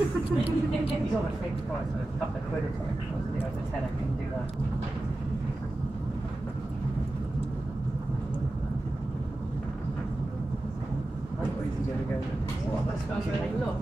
He's on a fixed price of a couple of quid or something, wasn't he? Over ten, I can do that. Where's he gonna go then? What, that's what you look.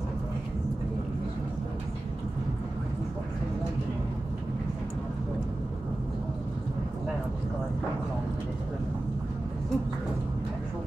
Now this guy's along with this petrol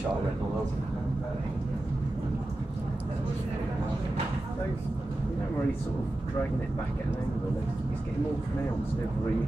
Got Charlie went all over. Those, you he's sort of dragging it back at an angle, he's, getting more pronounced every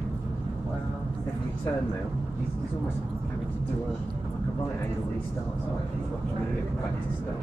Well, every turn now. He's, he's almost having to do a like a right angle when he starts off. He's trying to get back to start.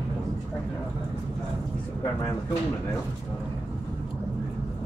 He's sort of going around the corner now.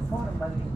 quite amazing.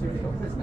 See if he's got a business card. what?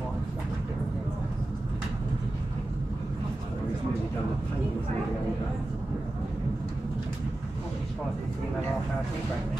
one fly. He's really done the paintings nearly over. It's fine, it's in a half hour tea break then.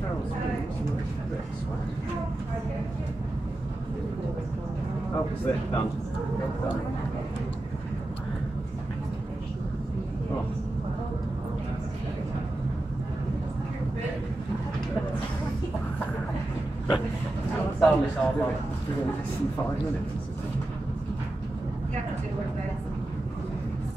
Feral Springs, you know, it's a bit swag. Oh, done. Done. Done this all night.